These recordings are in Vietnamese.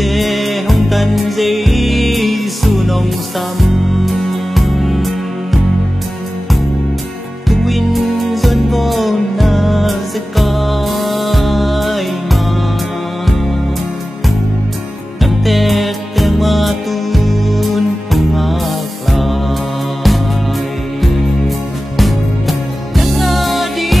Ite hong tan giấy su nong sam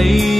place